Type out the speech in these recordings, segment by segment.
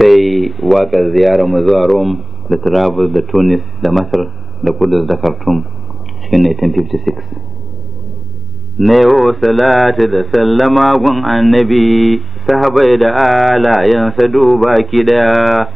sai waƙar ziyarar mu zuwa rome da travel da tunis da masar da kudus da khartoum cikin 1856 na yau salatu da sallama gun annabi sahabai da alayensa duba ki ɗaya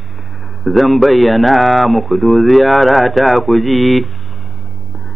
zan bayyana muku du ziyara ta ku ji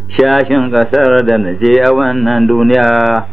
shashin ƙasar da na je a wannan duniya.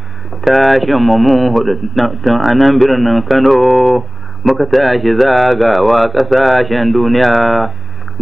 Tashin mu mun huɗu tun a nan birnin kano. Muka tashi zagawa ƙasashen duniya.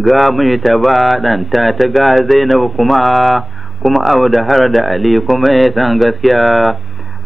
Ga mu ta baɗanta ta ga zainab kuma kuma abu da har da ali kuma ya san gaskiya.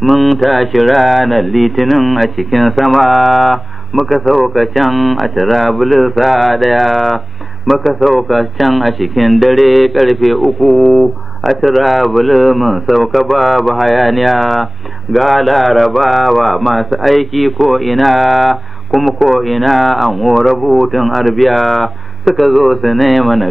Mun tashi ranar litinin a cikin sama muka sauka can a tarabulin sa ɗaya muka sauka can a cikin dare ƙarfe uku a tarabulin mun sauka babu hayaniya. Ga larabawa masu aiki ko ina kuma ko ina an rubutun arbiya. Suka zo su nema na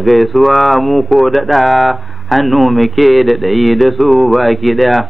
gaisuwa mu ko daɗa hannu muke da ɗayi da su baki ɗaya.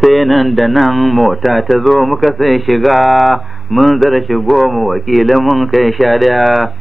Sai nan da nan mota ta zo muka sai shiga mun zara shigo mu wakilin mun kai sha ɗaya.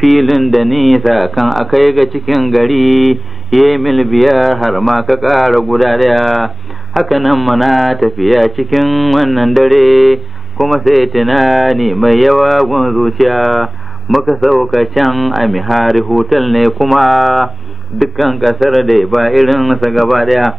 Filin da nisa kan akai ga cikin gari ye mil biyar har ma ka ƙara guda ɗaya. Hakanan muna tafiya cikin wannan dare kuma sai tunani mai yawa gun zuciya. Muka sauka can a mihari hotel ne kuma dukkan ƙasar da ba irinsa gaba ɗaya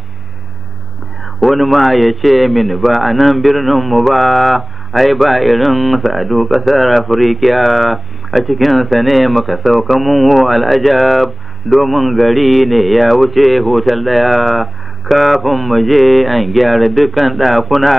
wani ma ya ce mini ba a nan birninmu ba ai ba irinsa a duk ƙasar afirka. A cikinsa ne muka sauka mun al'ajab domin gari ne ya wuce hotel ɗaya kafin mu je an gyara dukkan ɗakuna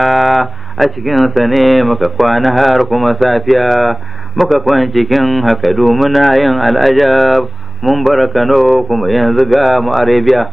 a cikinsa ne muka kwana har kuma safiya. Muka kwan cikin haka muna yin al'ajab. Mun bar kano kuma yanzu ga mu arabiya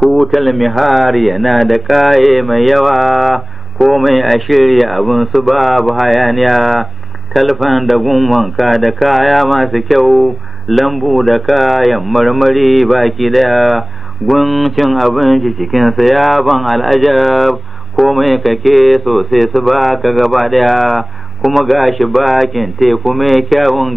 hutal mihar yana da kaye mai yawa. Komai a shirya abin su babu hayaniya. Talfan da wanka da kaya masu kyau. Lambu da kayan marmari baki ɗaya. Guncin abinci cikinsa ya ban al'ajab. Komai kake sosai su baka gaba ɗaya. Kuma gashi bakin teku mai kyawun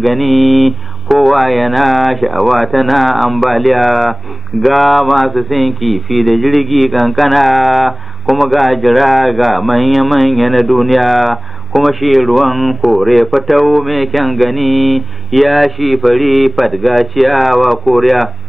gani kowa yana sha'awa tana ambaliya. Ga masu sin kifi da jirgi kankana kuma ga jira ga manya-manya na duniya. Kuma shi ruwan kore fatau mai kyan gani ya shi fari fadga ciyawa koriya.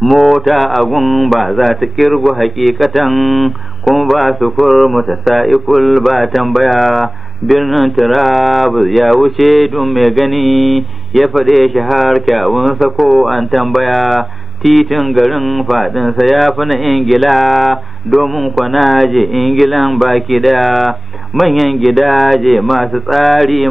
Mota agun ba za ta kirgu hakikatan kuma ba su kurmu ta sa'ikul ba tambaya. Birnin turabus ya wuce dun mai gani ya faɗe shi har kyawunsa ko an tambaya. Titin garin faɗinsa ya fi na ingila domin kwanaje ingilan baki ɗaya manyan gidaje masu tsari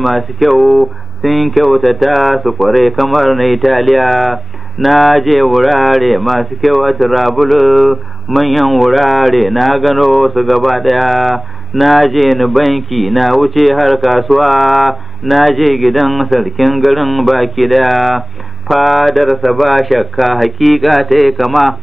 masu kyau sun kyautata su kware kamar na italiya. Na je wurare masu kyau a turabulus manyan wurare na gano su gaba ɗaya na je ni banki na wuce har kasuwa. Na je gidan sarkin garin baki ɗaya fadarsa ba shakka hakika ta kama.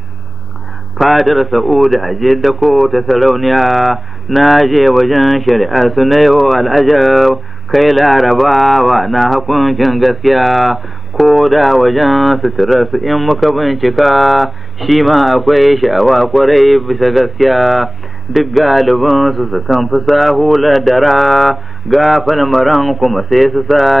Fadar sa'udu a jidda ko ta sarauniya. Na je wajen shari'a su na yau al'ajab. Kai larabawa na hukuncin gaskiya. Ko da wajen suturarsu in muka bincika shi ma akwai sha'awa ƙwarai bisa gaskiya. Duk galibinsu su kan fi sahular dara gafal maran kuma sai su sa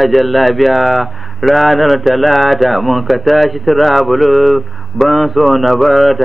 jallabiya ranar talata mun ka tashi turabulus ban so na bar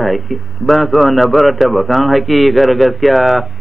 ta bakan hakikar gaskiya.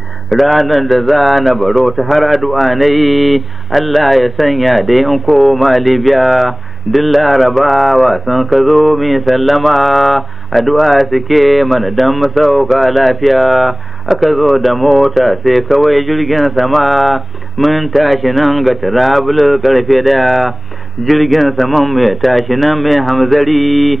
Ranar da za na baro ta har addu'a na yi Allah ya sanya dai in koma Libya. Duk larabawa sun ka zo min sallama addu'a suke mana don masauka lafiya. Aka zo da mota sai kawai jirgin sama mun tashi nan ga tarabul ƙarfe ɗaya jirgin saman mai tashi nan mai hamzari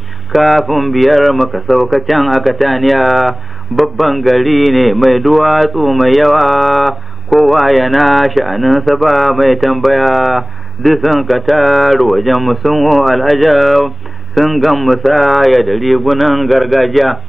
kafin biyar maka sauka can aka taniya babban gari ne mai duwatsu mai yawa. Kowa yana sha'aninsa ba mai tambaya. Duk sun ka taru wajen musun al'ajab. Sun gan musaya da rigunan gargajiya.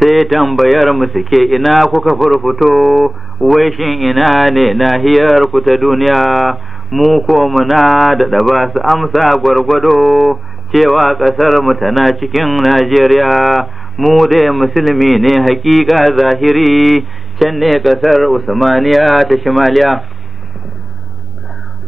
Sai tambayar mu suke ina kuka furfuto? Wai shin ina ne nahiyar ku ta duniya? Mu ko muna da ba su amsa gwargwado cewa ƙasar mu tana cikin Najeriya. Mu dai musulmi ne hakika zahiri. Can ne ƙasar Usmaniya ta Shimaliya.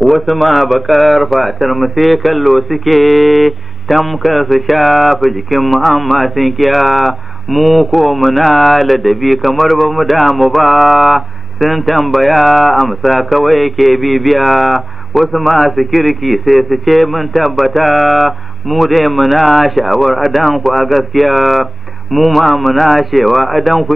Wasu ma bakar fatar mu sai kallo suke. Tamkar su shafa jikin mu amma sun kiya. Mu ko muna ladabi kamar ba mu damu ba. Sun tambaya amsa kawai ke bibiya. Wasu masu kirki sai su ce mun tabbata. Mu dai muna sha'awar adanku a gaskiya. Mu ma muna shewa adanku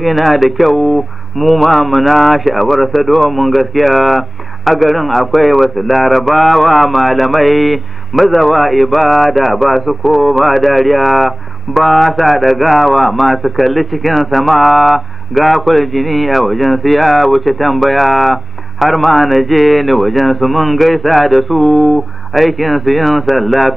ina da kyau. Mu ma muna sha'awar sa domin gaskiya. A garin akwai wasu larabawa malamai. Mazawa ibada ba su koma dariya. Ba sa ɗagawa masu kalli cikin sama. Ga jini a wajen su ya wuce tambaya. Har ma na je ni wajen su mun gaisa da su. Aikin su yin sallah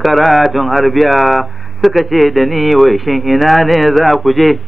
karatun arbiya. Suka ce da ni wai shin ina ne za ku je?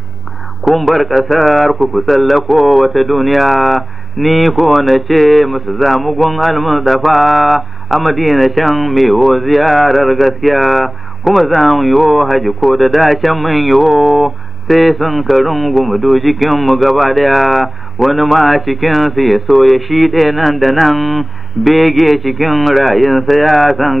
Kun bar ƙasar ku ku tsallako wata duniya. Ni ko na ce musu zamugun almustafa a madina can mewo ziyarar gaskiya. Kuma za mu yiwo haji ko da dacen mun yiwo sai sun karin gumudu jikinmu gaba ɗaya wani ma cikinsu ya so ya shiɗe nan da nan. Bege cikin rayinsa ya san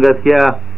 gaskiya.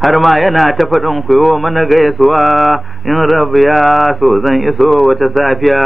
Har ma yana ta faɗin kuyo mana gaisuwa. In rabu ya so zan iso wata safiya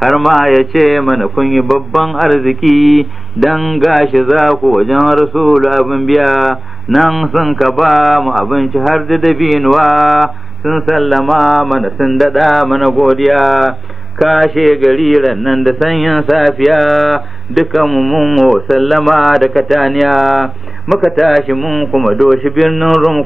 har ma ya ce mana kun yi babban arziki. Dan gashi za ku wajen rasulu abin biya nan sun ka ba mu abinci har da dabinuwa. Sun sallama mana sun daɗa mana godiya. Kashe gari nan da sanyin safiya dukan mu mun sallama da kataniya. Muka tashi mun kuma doshi birnin rum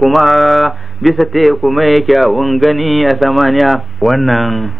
kuma bisa teku mai kyawun gani a samaniya. Wannan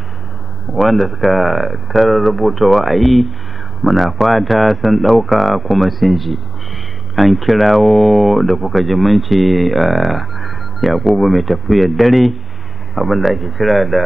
wanda suka tarar rubuta wa'ayi muna fata sun ɗauka kuma sun ji. An kirawo da kuka ji mun ce yakubu mai tafiyar dare abin da ake kira da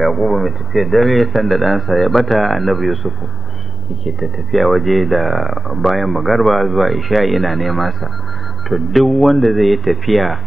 yakubu mai tafiyar dare sanda ɗansa ya bata annabi yusufu yake ta tafiya waje da bayan magarba zuwa isha ina nema sa. To duk wanda zai yi tafiya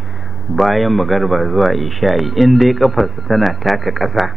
bayan magarba zuwa isha'i in dai kafarsa tana taka ƙasa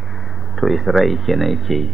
to isra'i kenan yake yi.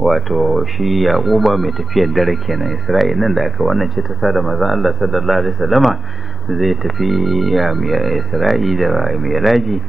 Wato shi yaquba mai tafiyar dare kenan isra'i nan da aka wannan ce ta sa da manzon Allah sallallahu alaihi wasallama zai tafi isra'i da miraji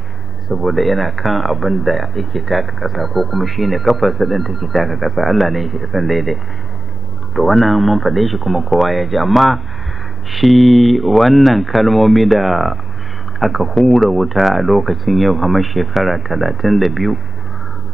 saboda yana kan abin da yake taka ƙasa ko kuma shine kafarsa din take taka ƙasa. Allah ne ya san daidai. To wannan mun faɗe shi kuma kowa ya ji. Amma shi wannan kalmomi da aka hura wuta a lokacin yau kamar shekara talatin da biyu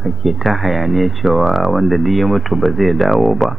ake ta hayaniya cewa wanda duk ya mutu ba zai dawo ba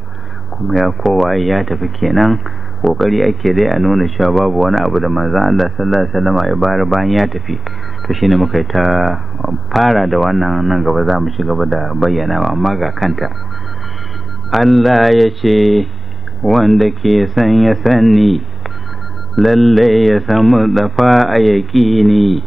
kuma ya kowa ya tafi kenan. Ƙoƙari ake dai a nuna cewa babu wani abu da manzon Allah sallallahu alaihi wasallam ya bayar bayan ya tafi. To shine muka yi ta fara da wannan nan gaba za mu gaba da bayyana amma ga kanta. Allah ya ce wanda ke son ya sani lalle ya samu dafa a yaƙini.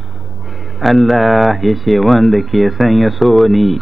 Allah ya ce wanda ke son ya so ni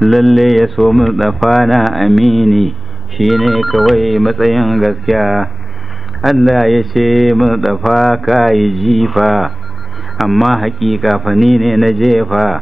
lalle ya so mu dafa na amini. Shine kawai matsayin gaskiya. Allah ya ce mu dafa ka yi jifa. Amma haƙiƙa fani ne na jefa.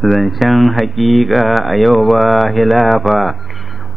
Zancen haƙiƙa a yau ba hilafa.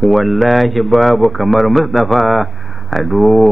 Wallahi babu kamar mustafa a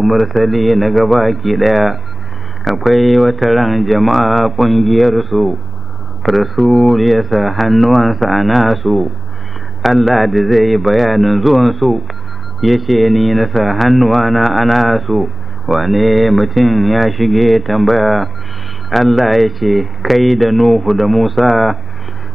mursali na gabaki ɗaya. Akwai wata ran jama'a ƙungiyarsu rasul ya sa hannuwansa a nasu. Allah da zai bayanin zuwansu ya ce ni na sa hannuwana a nasu. Wane mutum ya shige tambaya Allah ya ce kai da Nuhu da Musa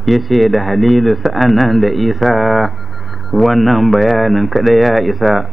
ya ce da Halilu sa'an nan da Isa. Wannan bayanin kada ya isa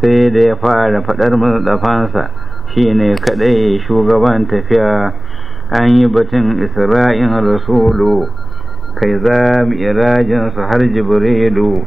sai da ya fara faɗar matsafansa shi ne kaɗai shugaban tafiya. An yi batun isra'in rasulu kai za mu irajinsu har jibrilu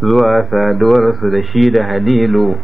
zuwa saduwarsu da shi da halilu.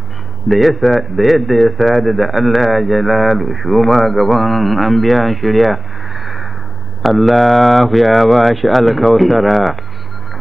Da yadda ya sadu da Allah jalalu shuma gaban an biyan shirya. Allah ya ba shi alkausara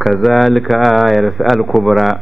kazalika ayarsa al-kubra.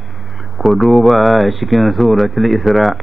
Ku duba cikin suratul isra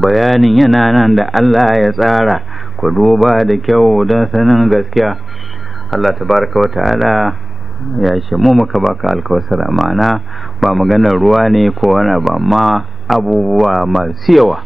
bayanin yana nan da Allah ya tsara. Ku duba da kyau don sanin gaskiya. Allah tabaraka wa ta'ala ya ce mu muka baka alkawasar ma'ana ba maganar ruwa ne ko wani ba amma abubuwa masu yawa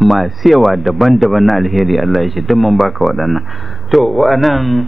masu yawa daban-daban na alheri Allah ya ce duk mun baka waɗannan. To wa'annan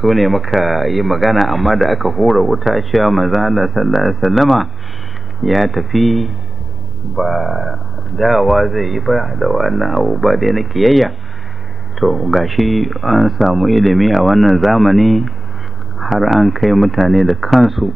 su ne muka yi magana amma da aka hura wuta cewa manzo Allah sallallahu alaihi ya tafi ba dawa zai yi ba da wannan abubuwa da na kiyayya. To gashi an samu ilimi a wannan zamani har an kai mutane da kansu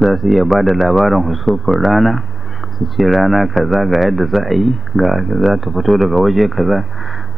za su iya ba da labarin husufin rana. Su ce rana kaza ga yadda za a yi ga za ta fito daga waje kaza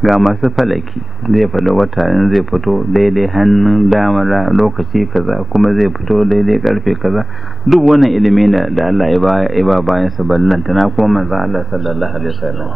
ga masu falaki zai faɗi wata in zai fito daidai hannun dama lokaci kaza kuma zai fito daidai ƙarfe kaza. Duk wannan ilimi da Allah ya ba bayan sa ballanta na kuma manzon Allah sallallahu alaihi wasallam.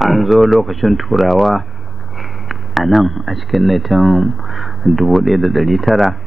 An zo lokacin turawa a nan a cikin naitan 1900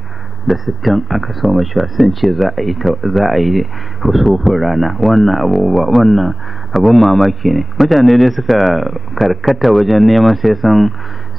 da sittin aka so cewa sun ce za a yi za a yi husufin rana. Wannan abubuwa wannan abun mamaki ne. Mutane dai suka karkata wajen neman sai sun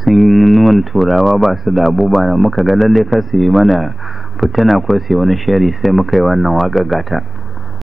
sun nuna turawa ba su da abubuwa na muka ga lalle kar su yi mana fitina ko su yi wani shari sai muka yi wannan waƙa gata.